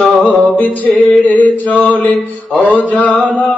সব ছেড়ে চলে অজানা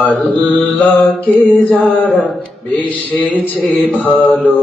আল্লাহকে যারা বেসেছে ভালো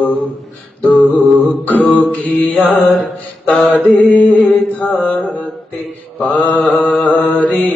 দুঃখ কি আর তাদের থাকতে পারে?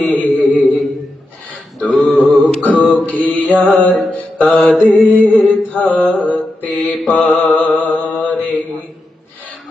তাদের থাকতে পারে।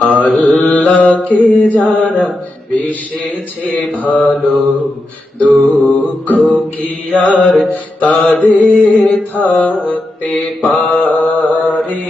আল্লাহকে যারা বেসেছে ভালো, দুঃখ কি আর তাদের থাকতে পারে?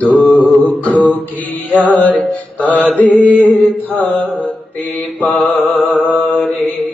দুঃখ কি আর তাদের থাকতে পারে?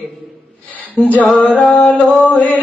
যারা লয়েছে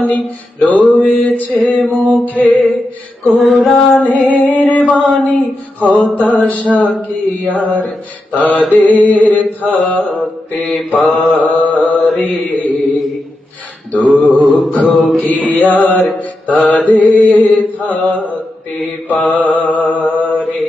বাণী লয়েছে মুখে, কোরআনের বাণী, হতাশা কি আর তাদের থাকতে পারে? দুঃখ কি আর তাদের থাকতে পারে?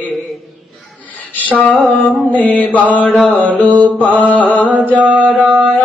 সামনে বাড়ালো পাজারা আজ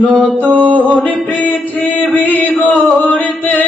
নতুন পৃথিবী গড়তে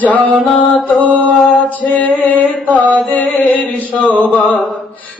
জানা তো আছে তাদের সবার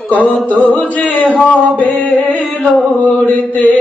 কত যে হবে লড়তে।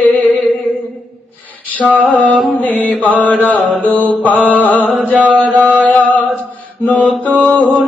সামনে বাড়ালো পাজারা আজ নতুন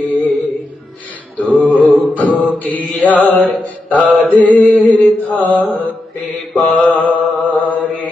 কি তাদের থাকতে পারে?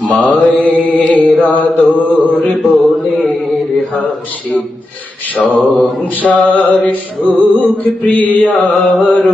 মায়ের আদর, বোনের হাসি, সংসার সুখ প্রিয়ার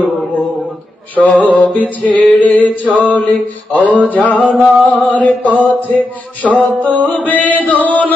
সব ছেড়ে চলে অজানার পথে শত বেদনার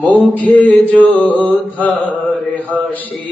মুখে যোধার হাসি,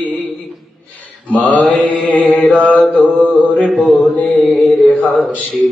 মায়ের আদর, বোনের হাসি,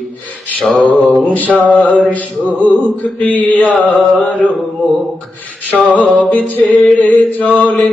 সংসার সুখ প্রিয়ার মুখ, সব ছেড়ে চলে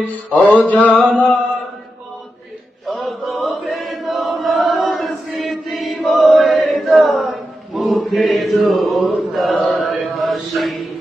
স্মৃতি মুখে জোরদার হাসি।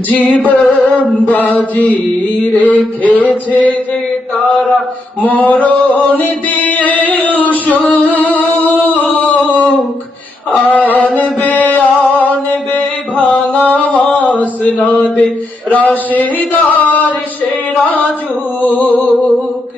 জীবন বাজি রেখেছে যে তারা মরণ দিয়ে আনবে আনবে, ভাঙা মাস না দে রাশেদার সেরা যুগ।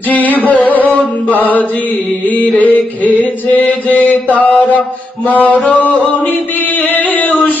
জীবন বাজি রেখেছে যে তারা মরণ দিয়ে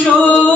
সুখ।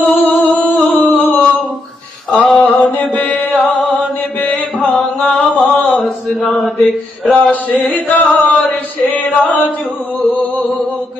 আনবে আনবে, ভাঙা মাস না দে। রাশেদার সেরা যুগ।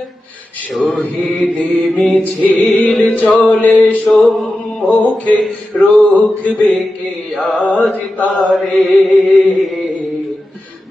শহীদি মিছিল চলে সম্মুখে, রুখবে কে আজ তারে?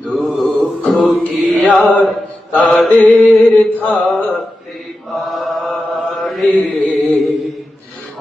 দুঃখ কি আর তাদের থাকতে পারে?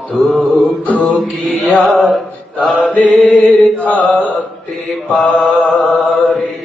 দুঃখ কি আর তাদের থাকতে পারে।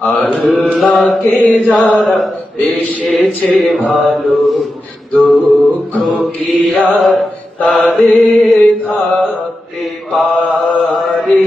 আল্লাহকে যারা এসেছে ভালো, দুঃখ কি আর তাদের থাকতে পারে?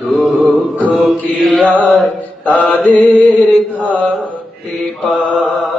দুঃখ কি আর তাদের থাকতে পারে?